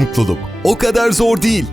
mutluluk o kadar zor değil.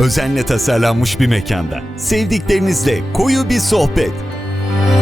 Özenle tasarlanmış bir mekanda sevdiklerinizle koyu bir sohbet.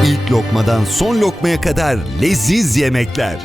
İlk lokmadan son lokmaya kadar leziz yemekler.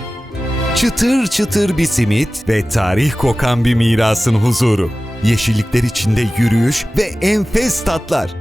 Çıtır çıtır bir simit ve tarih kokan bir mirasın huzuru. Yeşillikler içinde yürüyüş ve enfes tatlar.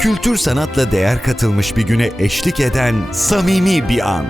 Kültür sanatla değer katılmış bir güne eşlik eden samimi bir an.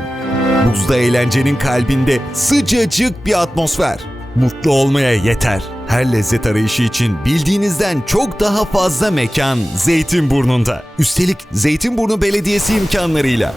Buzda eğlencenin kalbinde sıcacık bir atmosfer. Mutlu olmaya yeter. Her lezzet arayışı için bildiğinizden çok daha fazla mekan Zeytinburnu'nda. Üstelik Zeytinburnu Belediyesi imkanlarıyla.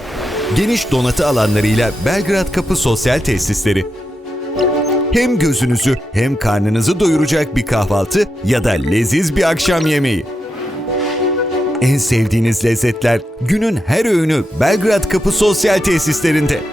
Geniş donatı alanlarıyla Belgrad Kapı Sosyal Tesisleri. Hem gözünüzü hem karnınızı doyuracak bir kahvaltı ya da leziz bir akşam yemeği. En sevdiğiniz lezzetler günün her öğünü Belgrad Kapı Sosyal Tesislerinde.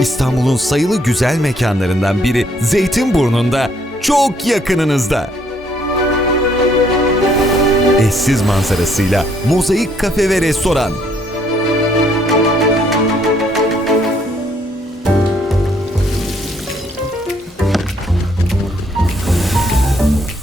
İstanbul'un sayılı güzel mekanlarından biri Zeytinburnu'nda çok yakınınızda. Eşsiz manzarasıyla Mozaik Kafe ve Restoran.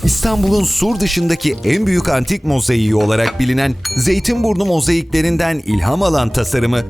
İstanbul'un sur dışındaki en büyük antik mozaiği olarak bilinen Zeytinburnu mozaiklerinden ilham alan tasarımı,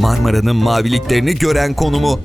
Marmara'nın maviliklerini gören konumu,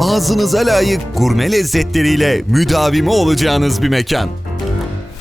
ağzınıza layık gurme lezzetleriyle müdavimi olacağınız bir mekan.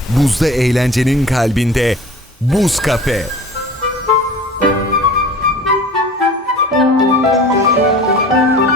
Buzda eğlencenin kalbinde Buz Kafe.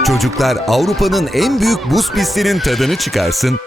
Çocuklar Avrupa'nın en büyük buz pistinin tadını çıkarsın.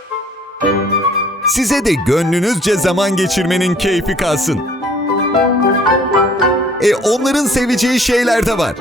Size de gönlünüzce zaman geçirmenin keyfi kalsın. E onların seveceği şeyler de var.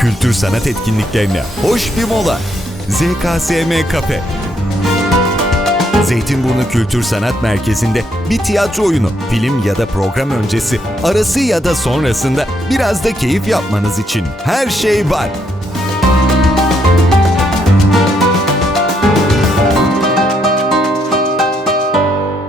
Kültür sanat etkinliklerine hoş bir mola. ZKSM Kafe. Zeytinburnu Kültür Sanat Merkezi'nde bir tiyatro oyunu, film ya da program öncesi, arası ya da sonrasında biraz da keyif yapmanız için her şey var.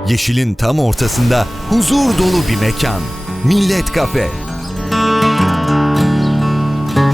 Yeşilin tam ortasında huzur dolu bir mekan. Millet Kafe.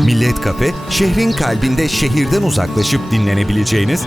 Millet Kafe, şehrin kalbinde şehirden uzaklaşıp dinlenebileceğiniz,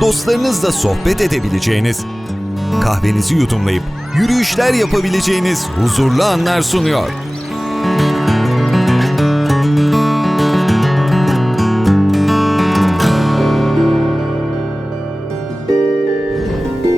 dostlarınızla sohbet edebileceğiniz, kahvenizi yudumlayıp yürüyüşler yapabileceğiniz huzurlu anlar sunuyor.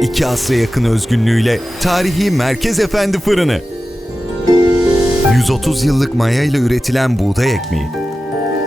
İki asra yakın özgünlüğüyle tarihi Merkez Efendi Fırını. 130 yıllık maya ile üretilen buğday ekmeği.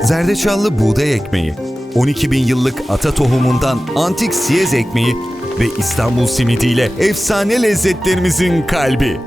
Zerdeçallı buğday ekmeği, 12 bin yıllık ata tohumundan antik siyez ekmeği ve İstanbul simidiyle efsane lezzetlerimizin kalbi.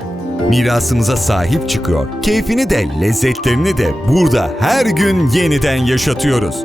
Mirasımıza sahip çıkıyor. Keyfini de lezzetlerini de burada her gün yeniden yaşatıyoruz.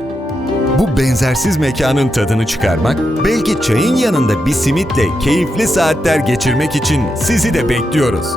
Bu benzersiz mekanın tadını çıkarmak, belki çayın yanında bir simitle keyifli saatler geçirmek için sizi de bekliyoruz.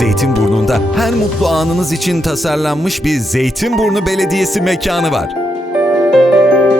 Zeytinburnu'nda her mutlu anınız için tasarlanmış bir Zeytinburnu Belediyesi mekanı var.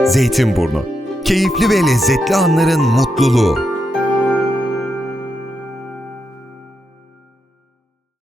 Zeytinburnu, keyifli ve lezzetli anların mutluluğu.